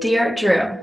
Dear Drew,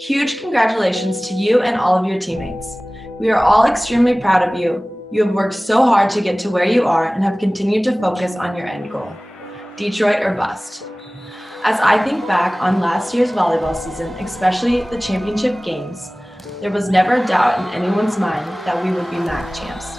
huge congratulations to you and all of your teammates. We are all extremely proud of you. You have worked so hard to get to where you are and have continued to focus on your end goal Detroit or bust. As I think back on last year's volleyball season, especially the championship games, there was never a doubt in anyone's mind that we would be MAC champs.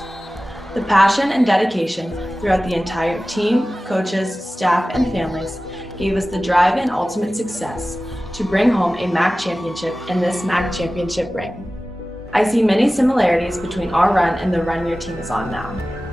The passion and dedication throughout the entire team, coaches, staff, and families gave us the drive and ultimate success to bring home a MAC championship in this MAC championship ring. I see many similarities between our run and the run your team is on now.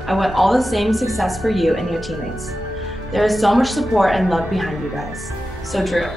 I want all the same success for you and your teammates. There is so much support and love behind you guys. So Drew,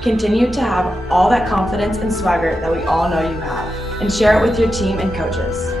continue to have all that confidence and swagger that we all know you have, and share it with your team and coaches.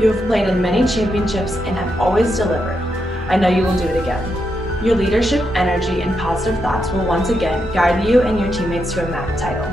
You have played in many championships and have always delivered. I know you will do it again. Your leadership, energy, and positive thoughts will once again guide you and your teammates to a MAC title.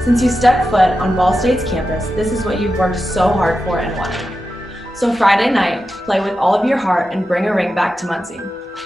Since you stepped foot on Ball State's campus, this is what you've worked so hard for and wanted. So Friday night, play with all of your heart and bring a ring back to Muncie.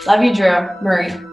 Love you, Drew. Murray.